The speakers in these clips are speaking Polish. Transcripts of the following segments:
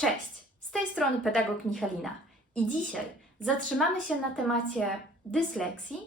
Cześć, z tej strony pedagog Michalina i dzisiaj zatrzymamy się na temacie dysleksji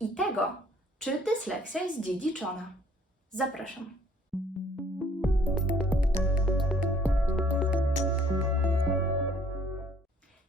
i tego, czy dysleksja jest dziedziczona. Zapraszam.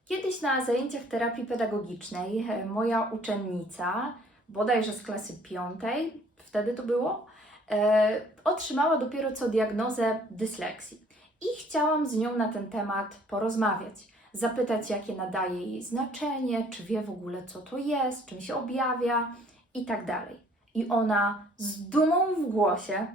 Kiedyś na zajęciach terapii pedagogicznej e, moja uczennica, bodajże z klasy piątej, wtedy to było, e, otrzymała dopiero co diagnozę dysleksji. I chciałam z nią na ten temat porozmawiać, zapytać, jakie nadaje jej znaczenie, czy wie w ogóle, co to jest, czym się objawia i tak dalej. I ona z dumą w głosie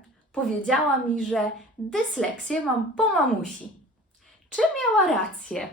powiedziała mi, że dysleksję mam po mamusi. Czy miała rację?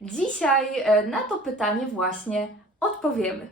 Dzisiaj e, na to pytanie właśnie odpowiemy.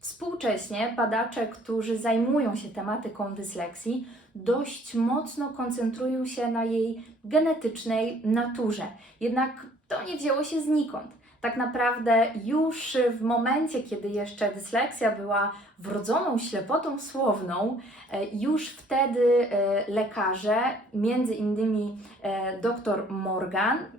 Współcześnie badacze, którzy zajmują się tematyką dysleksji, dość mocno koncentrują się na jej genetycznej naturze. Jednak to nie wzięło się znikąd. Tak naprawdę już w momencie, kiedy jeszcze dysleksja była wrodzoną ślepotą słowną, e, już wtedy e, lekarze, między innymi e, dr Morgan,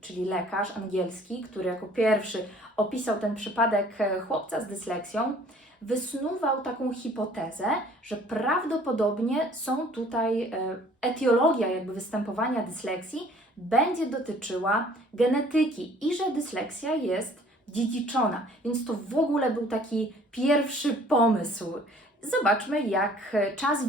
czyli lekarz angielski, który jako pierwszy opisał ten przypadek chłopca z dysleksją, wysnuwał taką hipotezę, że prawdopodobnie są tutaj e, etiologia jakby występowania dysleksji będzie dotyczyła genetyki i że dysleksja jest dziedziczona. Więc to w ogóle był taki pierwszy pomysł. Zobaczmy, jak e, czas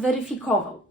weryfikował.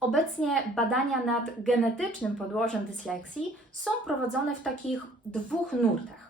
Obecnie badania nad genetycznym podłożem dysleksji są prowadzone w takich dwóch nurtach.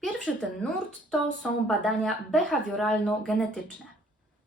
Pierwszy ten nurt to są badania behawioralno-genetyczne.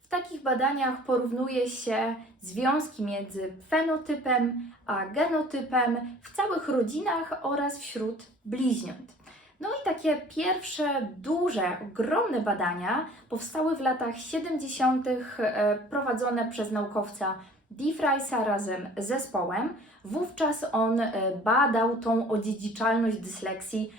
W takich badaniach porównuje się związki między fenotypem a genotypem w całych rodzinach oraz wśród bliźniąt. No i takie pierwsze duże, ogromne badania powstały w latach 70. e, prowadzone przez naukowca Diffrisa razem z zespołem. Wówczas on e, badał tą odziedziczalność dysleksji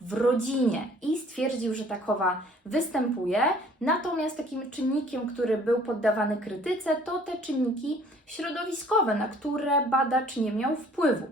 w rodzinie i stwierdził, że takowa występuje. Natomiast takim czynnikiem, który był poddawany krytyce, to te czynniki środowiskowe, na które badacz nie miał wpływu.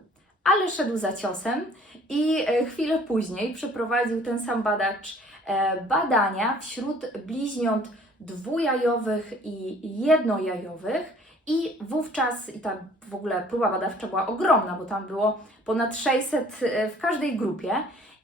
Ale szedł za ciosem i e, chwilę później przeprowadził ten sam badacz e, badania wśród bliźniąt dwujajowych i jednojajowych. I wówczas, i ta w ogóle próba badawcza była ogromna, bo tam było ponad 600 e, w każdej grupie.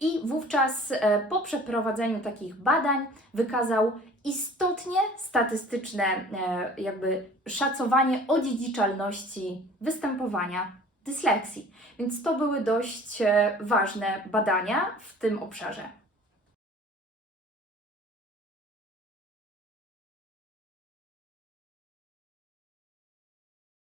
I wówczas e, po przeprowadzeniu takich badań wykazał istotnie statystyczne e, jakby szacowanie odziedziczalności występowania dysleksji. Więc to były dość e, ważne badania w tym obszarze.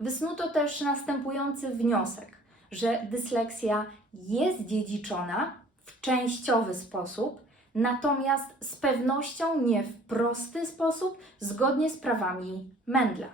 Wysnuto też następujący wniosek, że dysleksja jest dziedziczona w częściowy sposób, natomiast z pewnością nie w prosty sposób, zgodnie z prawami Mendla.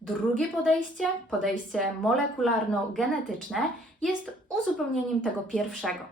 Drugie podejście, podejście molekularno-genetyczne, jest uzupełnieniem tego pierwszego.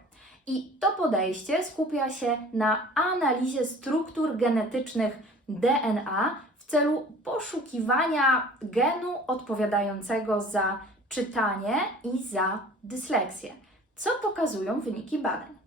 I to podejście skupia się na analizie struktur genetycznych DNA w celu poszukiwania genu odpowiadającego za czytanie i za dysleksję, co pokazują wyniki badań.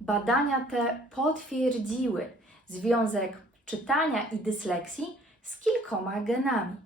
Badania te potwierdziły związek czytania i dysleksji z kilkoma genami.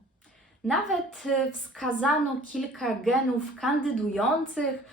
Nawet y, wskazano kilka genów kandydujących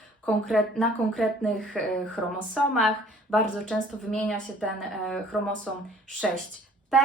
na konkretnych e, chromosomach. Bardzo często wymienia się ten e, chromosom 6P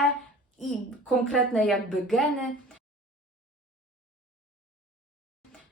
i konkretne jakby geny.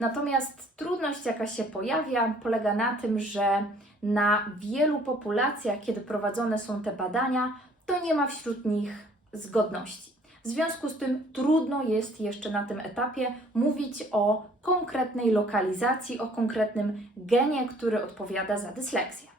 Natomiast trudność, jaka się pojawia, polega na tym, że na wielu populacjach, kiedy prowadzone są te badania, to nie ma wśród nich zgodności. W związku z tym trudno jest jeszcze na tym etapie mówić o konkretnej lokalizacji, o konkretnym genie, który odpowiada za dysleksję.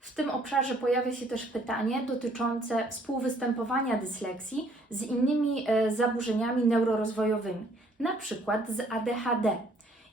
W tym obszarze pojawia się też pytanie dotyczące współwystępowania dysleksji z innymi e, zaburzeniami neurorozwojowymi, na przykład z ADHD.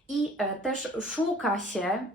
I e, też szuka się e,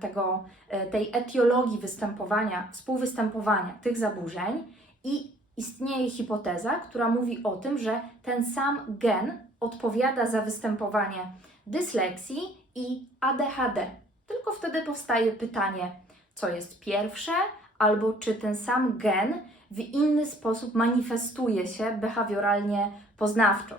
tego, tej etiologii występowania, współwystępowania tych zaburzeń i istnieje hipoteza, która mówi o tym, że ten sam gen odpowiada za występowanie dysleksji i ADHD. Tylko wtedy powstaje pytanie, co jest pierwsze, albo czy ten sam gen w inny sposób manifestuje się behawioralnie poznawczo,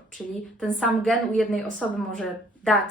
czyli ten sam gen u jednej osoby może dać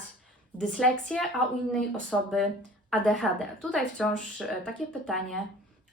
dysleksję, a u innej osoby ADHD. Tutaj wciąż e, takie pytanie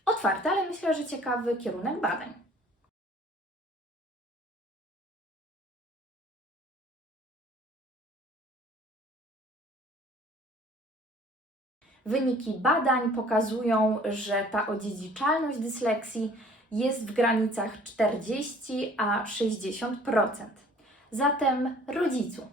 otwarte, ale myślę, że ciekawy kierunek badań. Wyniki badań pokazują, że ta odziedziczalność dysleksji jest w granicach 40 a 60%. Zatem rodzicu,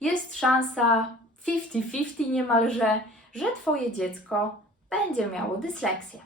jest szansa 50-50 niemalże, że Twoje dziecko będzie miało dysleksję.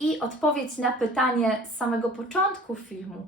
I odpowiedź na pytanie z samego początku filmu.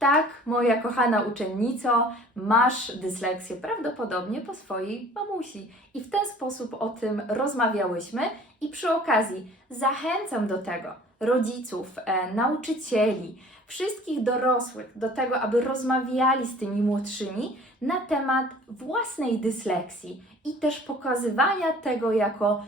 Tak, moja kochana uczennico, masz dysleksję prawdopodobnie po swojej mamusi. I w ten sposób o tym rozmawiałyśmy i przy okazji zachęcam do tego rodziców, e, nauczycieli, wszystkich dorosłych do tego, aby rozmawiali z tymi młodszymi na temat własnej dysleksji i też pokazywania tego jako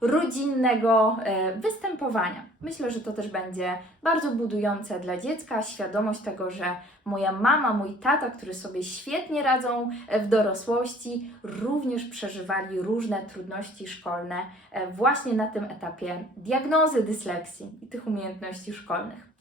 rodzinnego e, występowania. Myślę, że to też będzie bardzo budujące dla dziecka świadomość tego, że moja mama, mój tata, którzy sobie świetnie radzą e, w dorosłości, również przeżywali różne trudności szkolne e, właśnie na tym etapie diagnozy dysleksji i tych umiejętności szkolnych.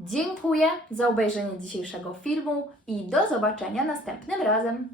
Dziękuję za obejrzenie dzisiejszego filmu i do zobaczenia następnym razem.